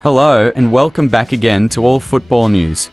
Hello and welcome back again to All Football News.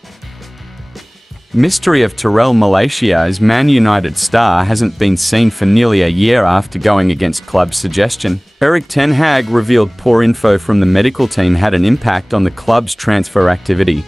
Mystery of Tyrell Malacia as Man United star hasn't been seen for nearly a year after going against club suggestion. Erik Ten Hag revealed poor info from the medical team had an impact on the club's transfer activity.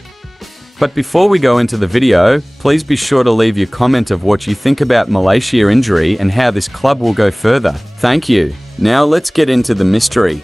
But before we go into the video, please be sure to leave your comment of what you think about Malacia injury and how this club will go further. Thank you. Now let's get into the mystery.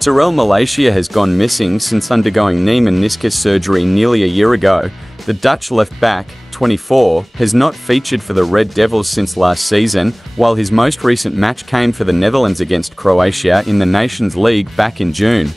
Tyrell Malacia has gone missing since undergoing knee meniscus surgery nearly a year ago. The Dutch left back, 24, has not featured for the Red Devils since last season, while his most recent match came for the Netherlands against Croatia in the Nations League back in June.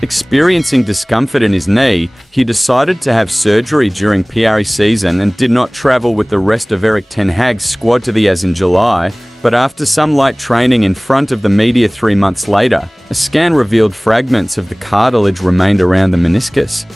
Experiencing discomfort in his knee, he decided to have surgery during PRE season and did not travel with the rest of Erik Ten Hag's squad to the AS in July, but after some light training in front of the media three months later, a scan revealed fragments of the cartilage remained around the meniscus.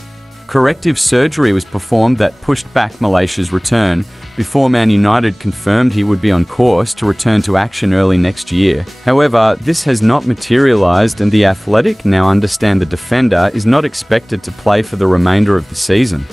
Corrective surgery was performed that pushed back Malacia's return, before Man United confirmed he would be on course to return to action early next year. However, this has not materialised and the Athletic now understand the defender is not expected to play for the remainder of the season.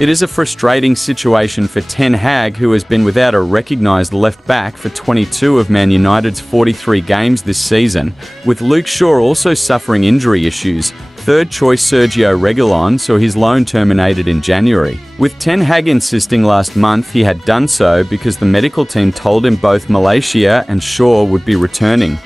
It is a frustrating situation for Ten Hag, who has been without a recognised left back for 22 of Man United's 43 games this season, with Luke Shaw also suffering injury issues, Third choice Sergio Reguilon saw his loan terminated in January, with Ten Hag insisting last month he had done so because the medical team told him both Malacia and Shaw would be returning.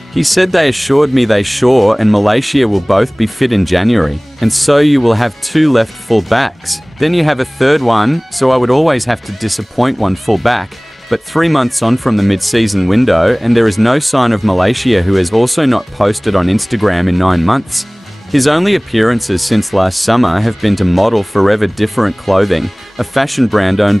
He said they assured me they Shaw and Malacia will both be fit in January, and so you will have two left full backs. Then you have a third one, so I would always have to disappoint one full back, but three months on from the mid-season window, and there is no sign of Malacia who has also not posted on Instagram in nine months. His only appearances since last summer have been to model Forever Different clothing, a fashion brand owned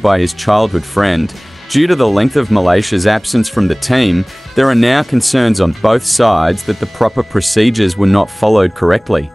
by his childhood friend. Due to the length of Malacia's absence from the team, there are now concerns on both sides that the proper procedures were not followed correctly.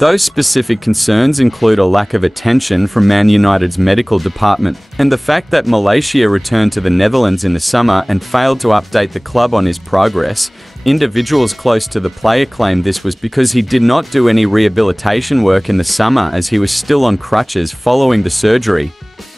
Those specific concerns include a lack of attention from Man United's medical department, and the fact that Malacia returned to the Netherlands in the summer and failed to update the club on his progress. Individuals close to the player claim this was because he did not do any rehabilitation work in the summer as he was still on crutches following the surgery.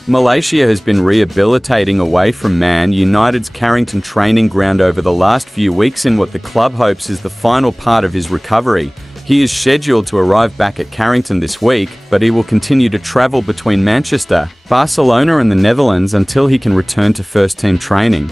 Malacia has been rehabilitating away from Man United's Carrington training ground over the last few weeks in what the club hopes is the final part of his recovery. He is scheduled to arrive back at Carrington this week, but he will continue to travel between Manchester, Barcelona and the Netherlands until he can return to first-team training.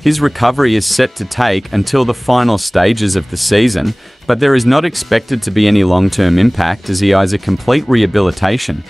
His recovery is set to take until the final stages of the season, but there is not expected to be any long-term impact as he eyes a complete rehabilitation.